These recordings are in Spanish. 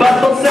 but don't say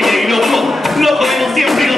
veneno, no siempre.